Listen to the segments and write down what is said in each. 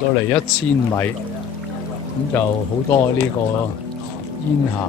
到嚟一千米，咁就好多呢個煙霞，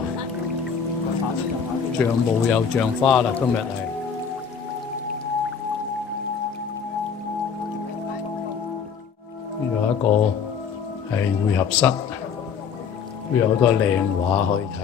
像霧又像花啦。今日係呢度一個係會合室，都有好多靚畫可以睇。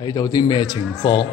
睇到啲咩情況？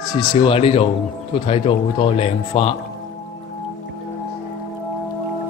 至少喺呢度都睇到好多靚花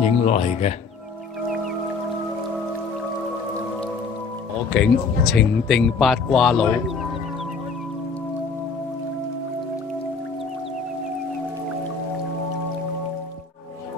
影落嚟嘅。火警情定八卦路，呢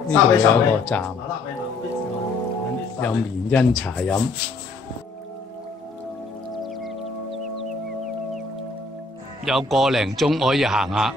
度有一個站，有棉茵茶饮。有个零钟可以行下。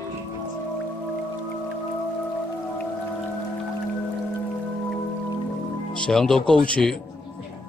上到高處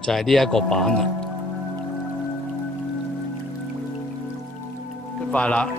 就係呢一個板啦。出發啦！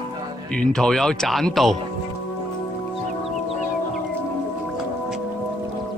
沿途有棧道，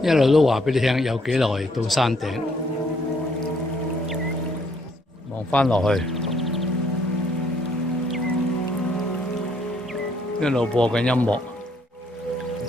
一路都話俾你聽有幾耐到山頂。望翻落去。一路播緊音樂，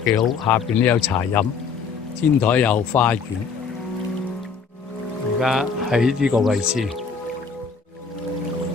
幾好。下邊都有茶飲，天台有花園。而家喺呢個位置，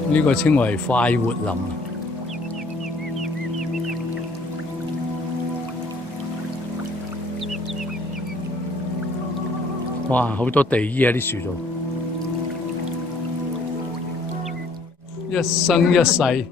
呢、這個稱為快活林。哇！好多地衣喺啲樹度，一生一世。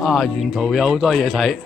啊！沿途有好多嘢睇，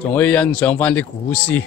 仲可以欣賞返啲古詩。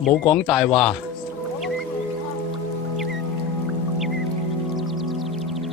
冇講大話，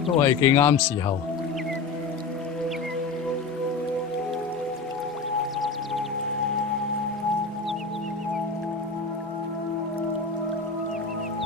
都係幾啱時候。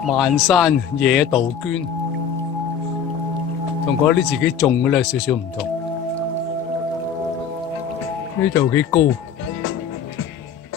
万山野杜鹃，同嗰啲自己種嘅咧少少唔同。呢度幾高，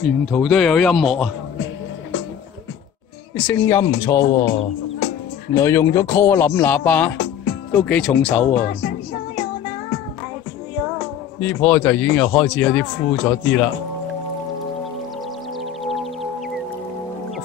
沿途都有音樂啊！啲聲音唔錯喎，原來用咗柯林喇叭，都幾重手喎。呢棵就已經又開始有啲枯咗啲啦。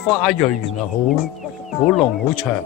花蕊原來好好濃好長，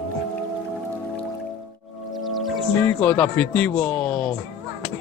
呢個特別啲喎，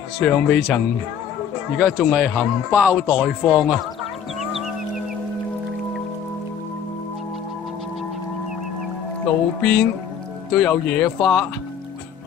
尚未曾，而家仲係含苞待放啊！路邊都有野花，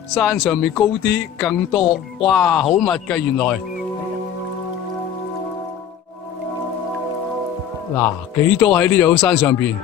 山上面高啲更多，哇，好密㗎原來。嗱，幾多喺呢座山上邊？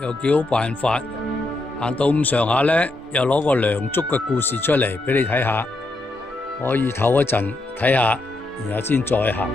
有幾好辦法，行到咁上下咧，又攞個梁祝嘅故事出嚟俾你睇下，可以唞一陣睇下，然後先再行。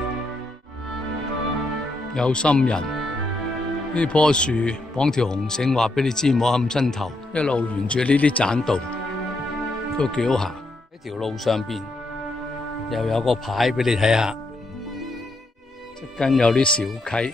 有心人，呢棵樹綁條紅繩，話俾你知唔好冚親頭，一路沿住呢啲棧道都几好行。喺條路上边又有個牌俾你睇下，側跟有啲小溪。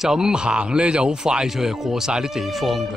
就咁行咧，就好快脆就過晒啲地方嘅。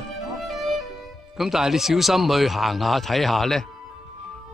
咁但係你小心去行下睇下咧，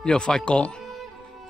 又發覺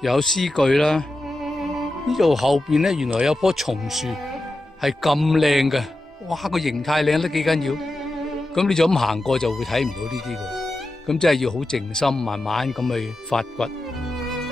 有诗句啦，呢度後邊咧，原來有棵松樹係咁靚嘅，哇！個形態靚得幾緊要，咁你就咁行過就會睇唔到呢啲嘅，咁真係要好靜心，慢慢咁去發掘，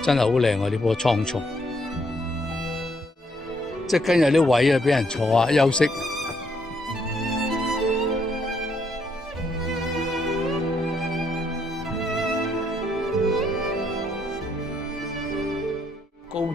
真係好靚啊！呢棵蒼松，即係今日啲位啊，俾人坐下休息。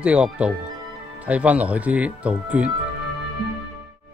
啲角度睇翻落去啲杜鹃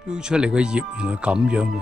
標出嚟嘅葉，原來咁樣嘅。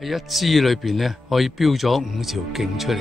喺一枝裏邊咧，可以標咗五條徑出嚟。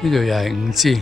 呢度又係五枝。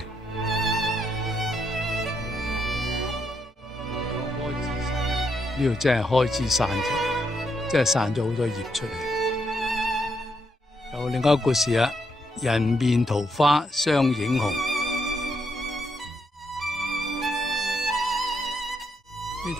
呢度真係開枝散葉，真係散咗好多葉出嚟。有另一個故事啊！人面桃花相映紅，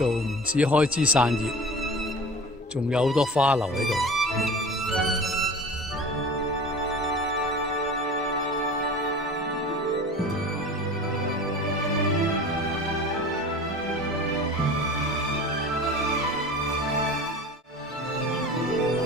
度唔止開枝散葉，仲有好多花留喺度。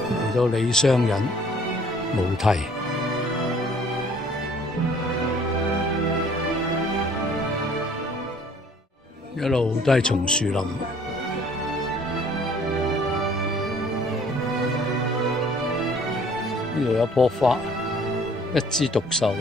嚟到李商隱無題。一路都係松樹林，呢度有一棵花，一枝獨秀。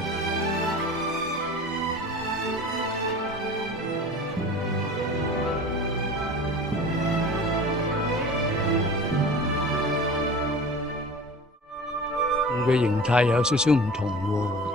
佢嘅形態有少少唔同喎。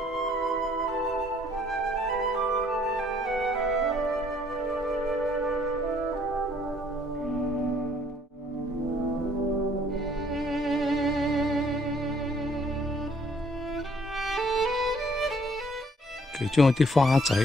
其中有啲花仔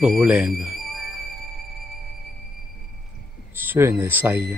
都好靚㗎，雖然係細嘅，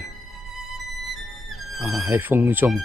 啊喺風中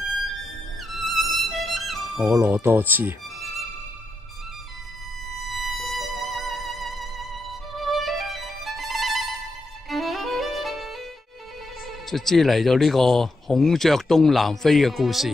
婀娜多姿。卒之嚟到呢個孔雀東南飛嘅故事，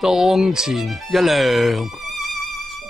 當前一亮。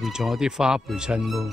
邊仲有啲花陪襯喎，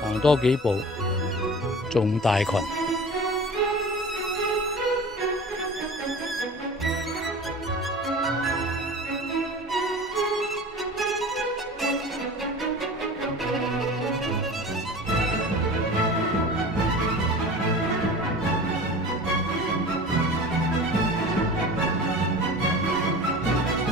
行多幾步，仲大群。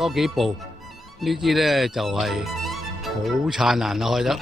多幾步，呢啲咧就係好燦爛啦，開得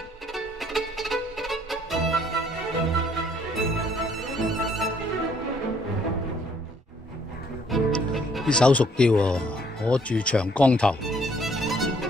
啲手熟啲喎，攞住長江頭，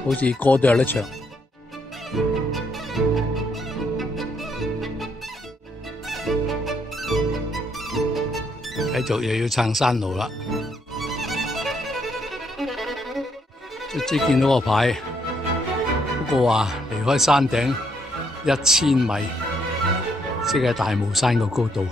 好似歌都有得唱。繼續又要撐山路啦。即见到个牌不过话离开山顶一千米即系大霧山個高度。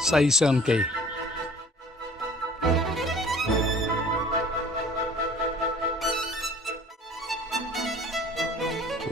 西厢记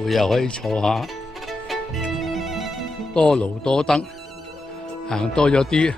又可以坐下。多劳多得行多咗啲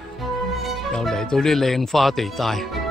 又嚟到啲靓花地带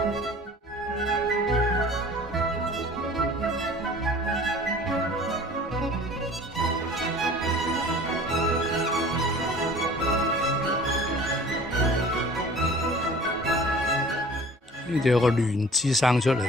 有個亂枝生出嚟，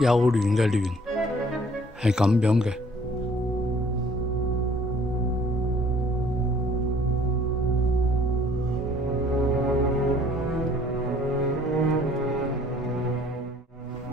幼嫩嘅嫩，係咁樣嘅。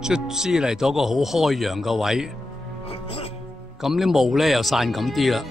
卒之嚟到個好開揚嘅位，咁啲雾咧又散咁啲啦。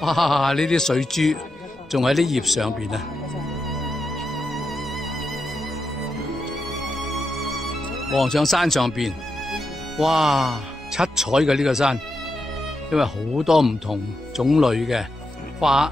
哇！呢啲水珠仲喺啲葉上边啊！望上山上邊，哇！七彩嘅呢個山，因為好多唔同種類嘅花。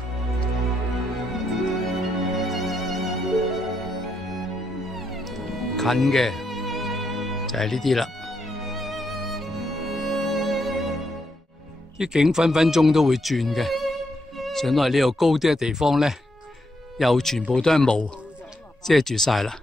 近嘅就係呢啲啦，啲景分分鐘都會轉嘅。上到嚟呢度高啲嘅地方咧，又全部都係霧遮住晒啦。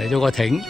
嚟咗個亭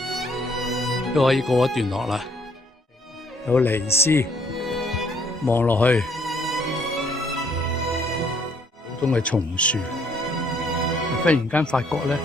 都可以過一段落啦，有尼斯望落去，普通嘅松樹，忽然間發覺咧。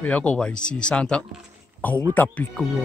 佢有一個位置生得好特別㗎喎，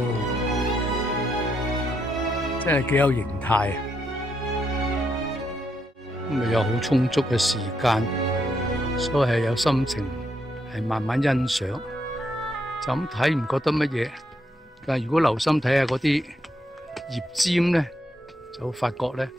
真係幾有形態，咁咪有好充足嘅時間，所以係有心情係慢慢欣賞，咁睇唔覺得乜嘢，但係如果留心睇下嗰啲葉尖咧，就會發覺咧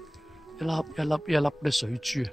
一粒一粒一粒啲水珠，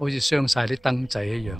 好似鑲晒啲燈仔一樣。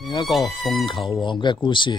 另一個鳳求凰嘅故事，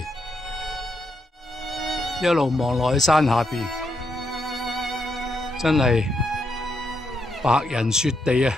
一路望落去山下邊，真系白人雪地啊，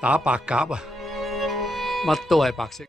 打白鸽啊，乜都系白色。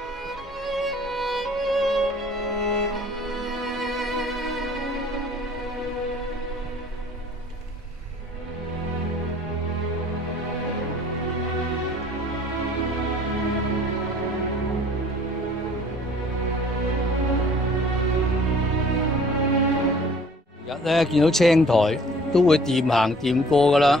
咧見到青苔都會掂行掂過噶啦。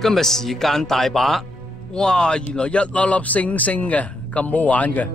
今日時間大把，哇！原來一粒粒星星嘅咁好玩嘅。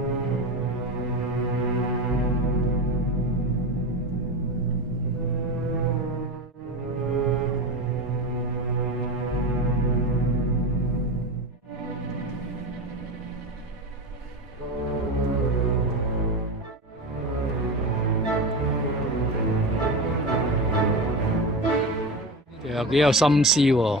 又幾有心思喎，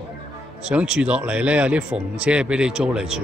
想住落嚟咧，有啲房車俾你租嚟住。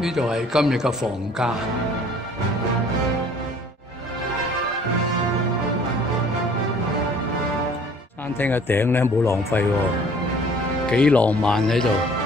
呢度係今日嘅房價，餐廳嘅頂咧冇浪費喎，幾浪漫喺度。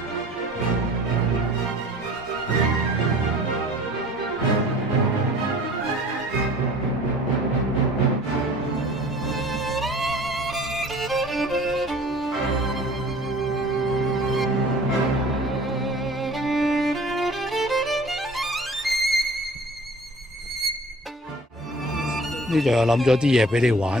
又谂咗啲嘢俾你玩，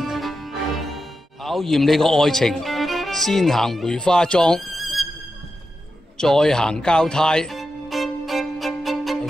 考验你个爱情。先行梅花桩，再行交泰，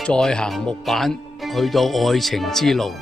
再行木板去到爱情之路。